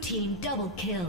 Team double kill.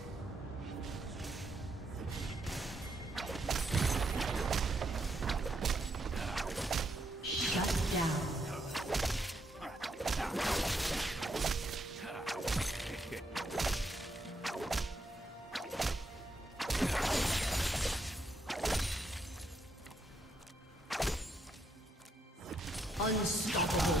Unstoppable.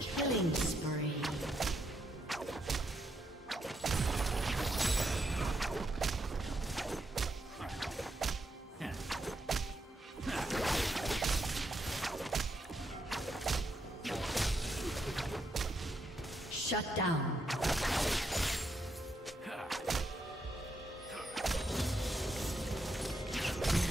Killing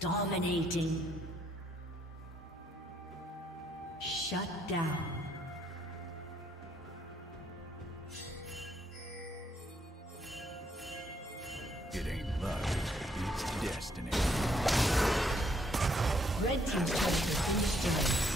Dominating. Shut down. It ain't luck, it's destiny. Red team's turret has been destroyed.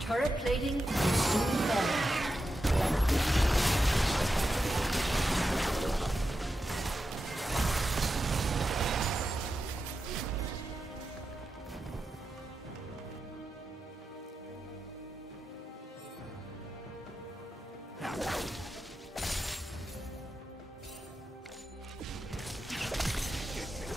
Turret plating will soon fall.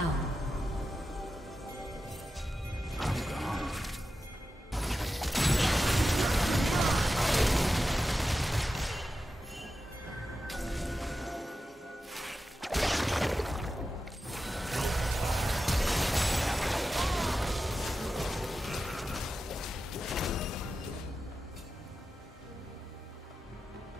Down.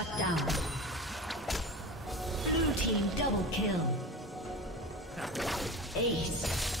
Shut down. Blue team double kill. Ace.